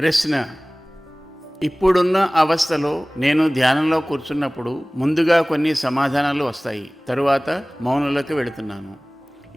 ప్రశ్న. ఇప్పుడున్న అవస్థలో నేను ధ్యానంలో కూర్చున్నప్పుడు ముందుగా కొన్ని సమాధానాలు వస్తాయి. తరువాత మౌనంలోకి వెళుతున్నాను.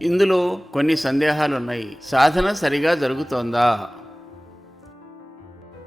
ఇందులో కొన్ని సందేహాలు ఉన్నాయి సాధన సరిగా జరుగుతోందా?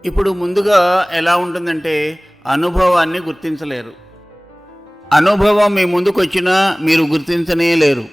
ఇప్పుడు ముందుగా ఎలా ఉంటుందంటే అనుభవాన్ని గుర్తించలేరు. అనుభవం మీ ముందుకు వచ్చినా మీరు గుర్తించనే లేరు.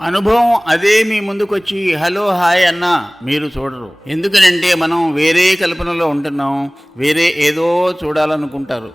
అనుభవం అదే మీ ముందుకొచ్చి హలో హాయ్ అన్నా మీరు చూడరు. ఎందుకనంటే మనం వేరే కల్పనలో ఉంటున్నాం వేరే ఏదో చూడాలనుకుంటారు.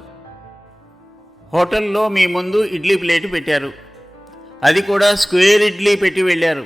హోటల్లో మీ ముందు ఇడ్లీ ప్లేట్ పెట్టారు. అది కూడా స్క్వేర్ ఇడ్లీ పెట్టి వెళ్ళారు.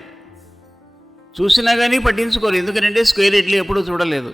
చూసినా కానీ పట్టించుకోరు ఎందుకంటే స్క్వేర్ ఇడ్లీ ఎప్పుడు చూడలేదు.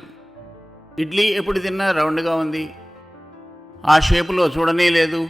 ఇడ్లీ ఎప్పుడు తిన్నా రౌండ్గా ఉంది. ఆ షేపులో చూడనే లేదు.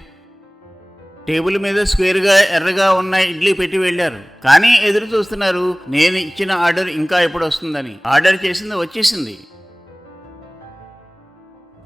టేబుల్ మీద స్క్వేర్గా ఎర్రగా ఉన్న ఇడ్లీ పెట్టి వెళ్ళారు. కానీ ఎదురు చూస్తున్నారు నేను ఇచ్చిన ఆర్డర్ ఇంకా ఎప్పుడు వస్తుందని. ఆర్డర్ చేసింది వచ్చేసింది.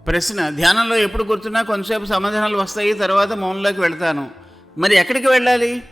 ప్రశ్న ధ్యానంలో ఎప్పుడు కూర్చున్నా కొంతసేపు సమాధానాలు వస్తాయి తర్వాత మౌనంలోకి వెళ్తాను. మరి ఎక్కడికి వెళ్ళాలి?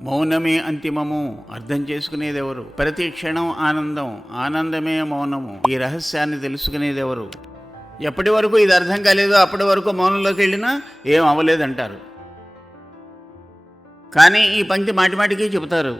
మౌనమే అంతిమము అర్థం చేసుకునేది ఎవరు ప్రతి క్షణం ఆనందం ఆనందమే మౌనము. ఈ రహస్యాన్ని తెలుసుకునేది ఎవరు ఎప్పటి వరకు ఇది అర్థం కాలేదో అప్పటి వరకు మౌనంలోకి వెళ్ళినా ఏం అవ్వలేదంటారు. కానీ ఈ పంక్తి మాటిమాటికి చెబుతారు.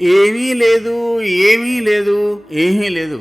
ఏమీ లేదు ఏమీ లేదు ఏమీ లేదు.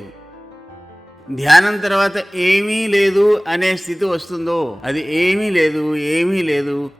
ధ్యానం తర్వాత ఏమీ లేదు అనే స్థితి వస్తుందో అది ఏమీ లేదు ఏమీ లేదు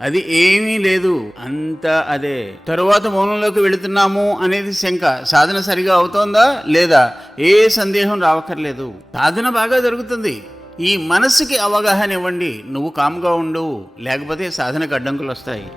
అది ఏమీ లేదు. అంతా అదే. తరువాత మౌనంలోకి వెళుతున్నాము అనేది శంక. సాధన సరిగా అవుతోందా లేదా? ఏ సందేహం రావక్కర్లేదు. సాధన బాగా జరుగుతుంది. ఈ మనసుకి అవగాహన ఇవ్వండి. నువ్వు కామ్గా ఉండు. లేకపోతే సాధనకు అడ్డంకులు వస్తాయి.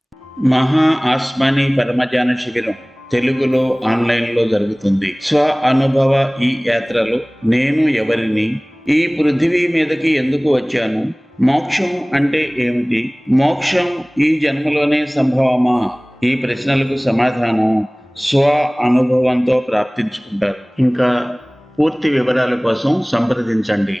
మహా ఆస్మాని పరమజ్ఞాన శిబిరం తెలుగులో ఆన్లైన్లో జరుగుతుంది. స్వ అనుభవ ఈ యాత్రలో నేను ఎవరిని ఈ పృథివీ మీదకి ఎందుకు వచ్చాను? మోక్షం అంటే ఏమిటి? మోక్షం ఈ జన్మలోనే సంభవమా? ఈ ప్రశ్నలకు సమాధానం స్వ అనుభవంతో ప్రాప్తించుకుంటారు. ఇంకా పూర్తి వివరాల కోసం సంప్రదించండి.